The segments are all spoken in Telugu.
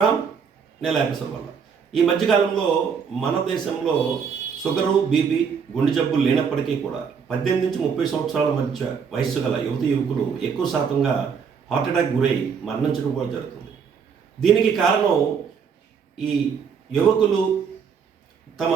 నేల ఎపిసోడ్ వల్ల. ఈ మధ్యకాలంలో మన దేశంలో షుగరు బీపీ గుండె జబ్బులు లేనప్పటికీ కూడా పద్దెనిమిది నుంచి ముప్పై సంవత్సరాల మధ్య వయస్సు గల యువతి యువకులు ఎక్కువ శాతంగా హార్ట్ అటాక్ గురై మరణించడం కూడా జరుగుతుంది. దీనికి కారణం ఈ యువకులు తమ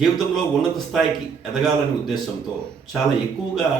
జీవితంలో ఉన్నత స్థాయికి ఎదగాలనే ఉద్దేశంతో చాలా ఎక్కువగా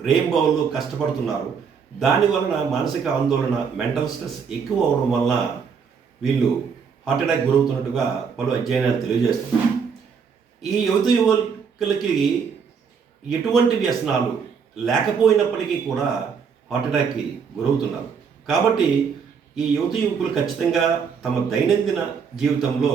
రెయిన్బోలో కష్టపడుతున్నారు. దాని వలన మానసిక ఆందోళన మెంటల్ స్ట్రెస్ ఎక్కువ అవడం వల్ల వీళ్ళు హార్ట్ అటాక్ గురవుతున్నట్టుగా పలు అధ్యయనాలు తెలియజేస్తున్నారు ఈ యువత యువకులకి ఎటువంటి వ్యసనాలు లేకపోయినప్పటికీ కూడా హార్ట్ అటాక్కి గురవుతున్నారు. కాబట్టి ఈ యువత యువకులు ఖచ్చితంగా తమ దైనందిన జీవితంలో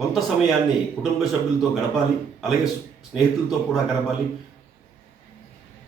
కొంత సమయాన్ని కుటుంబ సభ్యులతో గడపాలి అలాగే స్నేహితులతో కూడా గడపాలి.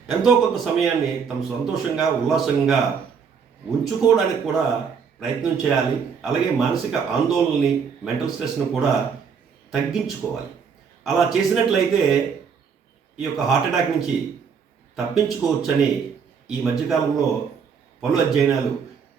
ఎంతో కొంత సమయాన్ని తమ సంతోషంగా ఉల్లాసంగా ఉంచుకోవడానికి కూడా ప్రయత్నం చేయాలి. అలాగే మానసిక ఆందోళనని మెంటల్ స్ట్రెస్ను కూడా తగ్గించుకోవాలి. అలా చేసినట్లయితే ఈ యొక్క హార్ట్ అటాక్ నుంచి తప్పించుకోవచ్చని ఈ మధ్యకాలంలో పలు అధ్యయనాలు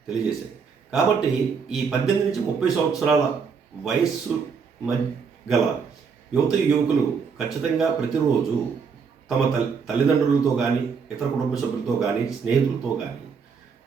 తెలియజేశాయి. కాబట్టి ఈ పద్దెనిమిది నుంచి ముప్పై సంవత్సరాల వయస్సు మధ్య గల యువత యువకులు ఖచ్చితంగా ప్రతిరోజు తమ తల్లి తల్లిదండ్రులతో కానీ ఇతర కుటుంబ సభ్యులతో కానీ స్నేహితులతో కానీ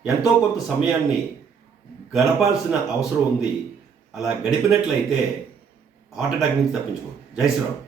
ఎంతో కొంత సమయాన్ని గడపాల్సిన అవసరం ఉంది. అలా గడిపినట్లయితే హార్ట్ అటాక్ నుంచి తప్పించుకో జై శ్రీరామ్.